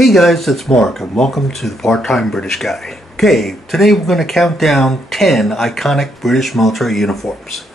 Hey guys, it's Mark and welcome to the Part-Time British Guy. Okay, today we're going to count down 10 iconic British military uniforms.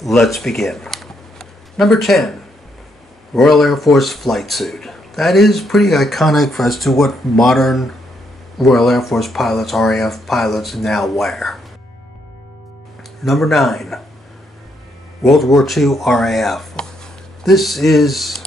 Let's begin. Number 10, Royal Air Force Flight Suit. That is pretty iconic as to what modern Royal Air Force pilots, RAF pilots now wear. Number 9, World War II RAF. This is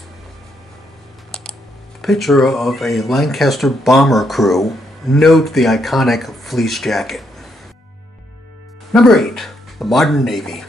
picture of a Lancaster bomber crew. Note the iconic fleece jacket. Number 8, the modern Navy.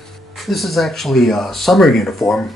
This is actually a summer uniform.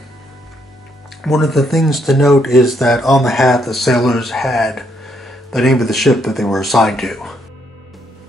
One of the things to note is that on the hat the sailors had the name of the ship that they were assigned to.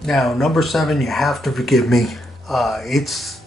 Now, number 7, you have to forgive me. Uh, it's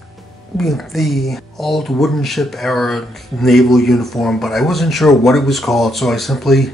the old wooden ship era naval uniform, but I wasn't sure what it was called, so I simply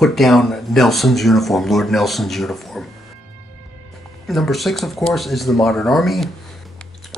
put down Nelson's uniform, Lord Nelson's uniform. Number six, of course, is the Modern Army,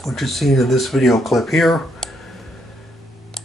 which is seen in this video clip here.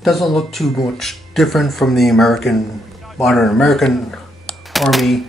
Doesn't look too much different from the American, modern American Army,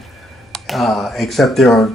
uh, except there are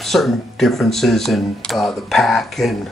certain differences in uh, the pack and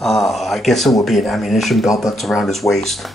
uh, I guess it would be an ammunition belt that's around his waist.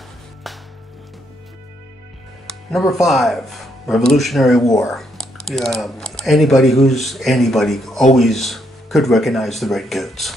Number five, Revolutionary War. Uh, anybody who's anybody always could recognize the Redcoats.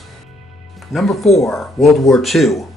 Number four, World War II.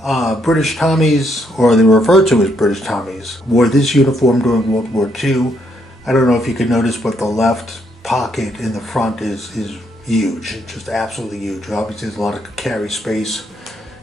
Uh, British Tommies, or they were referred to as British Tommies, wore this uniform during World War II. I don't know if you could notice, but the left pocket in the front is, is huge, just absolutely huge. Obviously, there's a lot of carry space,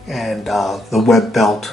and uh, the web belt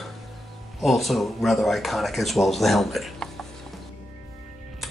also rather iconic as well as the helmet.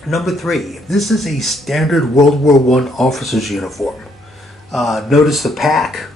Number three, this is a standard World War I officer's uniform. Uh, notice the pack,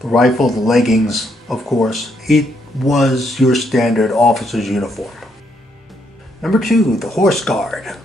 the rifle, the leggings, of course. It was your standard officer's uniform. Number two, the horse guard.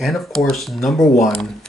and of course, number one,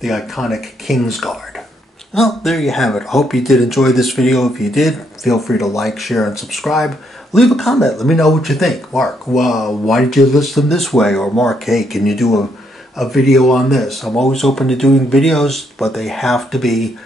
the iconic King's Guard. Well, there you have it. I hope you did enjoy this video. If you did, feel free to like, share, and subscribe. Leave a comment. Let me know what you think. Mark, well, why did you list them this way? Or Mark, hey, can you do a, a video on this? I'm always open to doing videos, but they have to be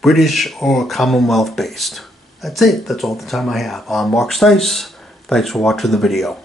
British or Commonwealth based. That's it. That's all the time I have. I'm Mark Stice. Thanks for watching the video.